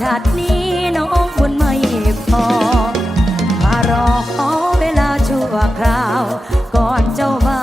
ชาตินี้น้องบุญไม่พอ มารอขอเวลาชั่วคราว ก่อนเจ้าบ่า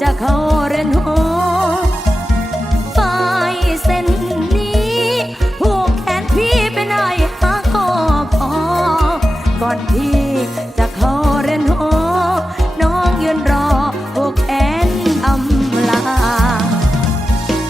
จะเข้าเรือนหอฝ่ายเส้นนี้ผูกแขนพี่ปไอ้หาก็พอ ก่อนพีจะเข้าเรือนหอน้องยืนรอผูกแขนอำลา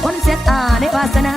คนเสียตาได้วาสนา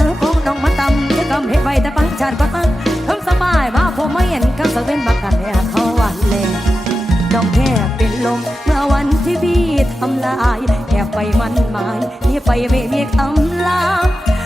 กำให้ไปแต่ปังชาติปังทำสบายมาผมไม่เห็นกับสักเป็นบักกันเนี่ยเขาวันเลยน้องแค่เป็นลมเมื่อวันที่พี่ทำลายแอบไปมันหมายนี่ไปไม่มีคำลา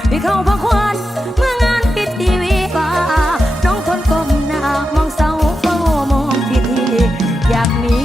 พี่เข้าพักควันเมื่องานปิดทีวีป่าน้องคนก้มหน้ามองเศร้าเฝ้ามองพิธีอยากหนี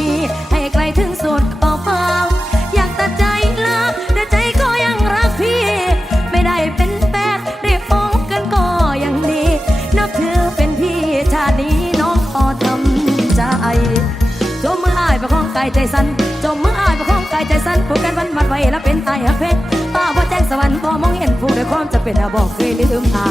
กายใจสั่นจมมืออายประคองกายใจสั่นผูกกันวันมัดไว้แล้วเป็นไอฮักเพชรป้าพ่อแจ้งสวรรค์พอมองเห็นผู้ด้วยความจะเป็นอาบอกเคยลืมอา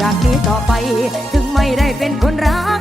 จากนี้ต่อไปถึงไม่ได้เป็นคนรัก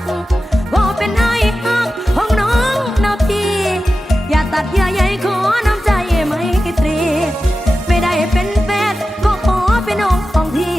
ก็เป็นไอฮักของน้องนะพี่อย่าตัดอย่าใยขอน้ำใจไม่ตรี ไม่ได้เป็นแฟนก็ขอเป็นน้องของพี่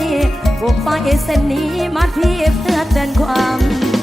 ผูกไปเส้นนี้มาที่เพื่อเตือนความ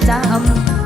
จำ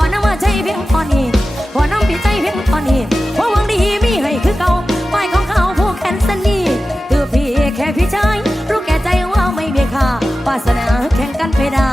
พอน้ำว่าใจเพียงพอนี้พอน้ำพี่ใจเพียงพอนี้เพราะหวังดีมีให้คือเก่าป้ายของเขาผู้แคนสนี่คือพี่แค่พี่ชายรู้แก่ใจว่าไม่มีค่าวาสนาแข่งกันไปได้